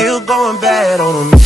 still going bad on What's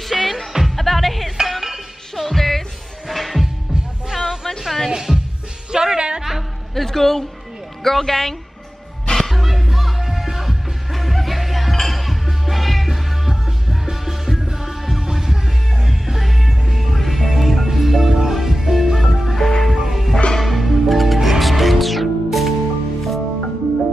Revolution, about to hit some shoulders. So much fun. Shoulder day, let's go. Let's go. Girl gang.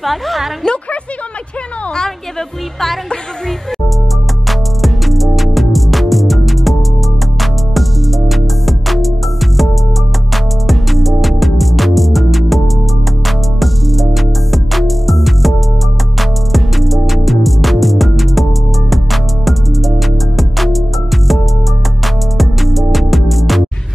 Fuck. I don't. No cursing on my channel. I don't give a bleep. I don't give a bleep.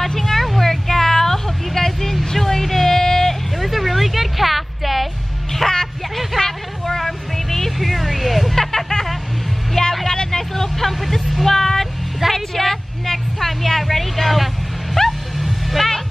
Watching our workout. Hope you guys enjoyed it. It was a really good calf day. Calf, yeah, calf and forearms, baby. Period. yeah, we got a nice little pump with the squad. Catch ya next time. Yeah, ready, go. Bye.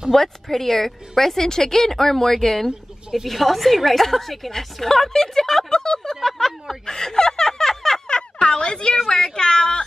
What's prettier, rice and chicken or Morgan? If y'all say rice and chicken, I swear. Comment down How was your workout?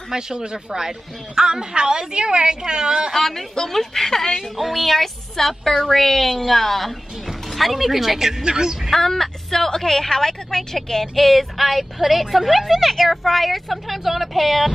My shoulders are fried. Um, how was your workout? I'm in so much pain. We are suffering. How do you make your chicken? Um, so, okay, how I cook my chicken is I put it sometimes in the air fryer, sometimes on a pan.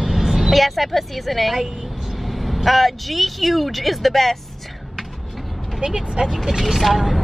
Yes, I put seasoning. Uh, G Hughes is the best. I think it's, I think the G silent.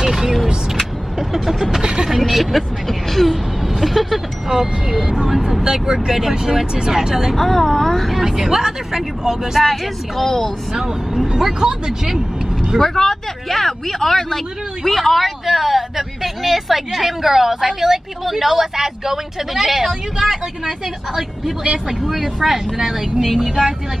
G Hughes. I made this my hand. oh, cute. Like we're good influences on each other. Aww. What other friend group all goes That to the gym is together? goals. No, we're called the gym. Group. We're called the, yeah, we are like, literally we are are called- the, the fitness, like, Yeah. gym girls. I feel like people, people- know us as going to the When I tell gym. you guys, like, and I say, like, people ask, like, who are your friends? And I, like, name you guys, they're like,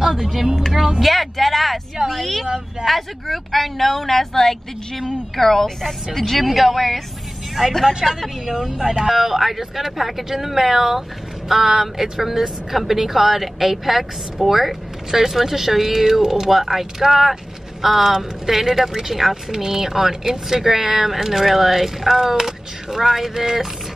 oh, the gym girls. Yeah, dead ass. Yo, I we, love that. as a group, are known as like the gym girls, That's so the gym cute. goers. I'd much rather be known by that. So I just got a package in the mail. Um, it's from this company called Apex Sport. So I just wanted to show you what I got. Um, they ended up reaching out to me on Instagram and they were like, oh, try this.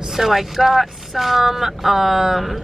So I got some, um,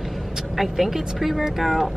I think it's pre-workout.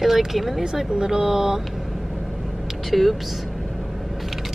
It like came in these like little tubes.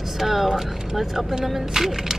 So let's open them and see.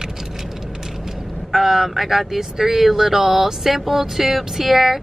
Um, I got these three little sample tubes here.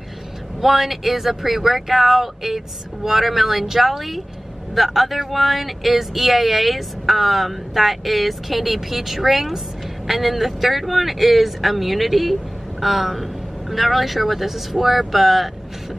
One is a pre-workout, it's watermelon jelly. The other one is EAA's, um, that is candy peach rings. And then the third one is immunity. Um, I'm not really sure what this is for, but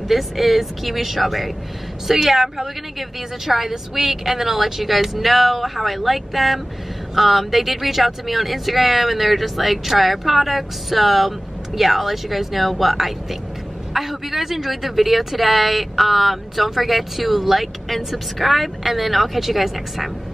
this is kiwi strawberry. So yeah, I'm probably gonna give these a try this week and then I'll let you guys know how I like them. Um, they did reach out to me on Instagram and they're just like, try our products. So yeah, I'll let you guys know what I think. I hope you guys enjoyed the video today. Um, don't forget to like and subscribe and then I'll catch you guys next time.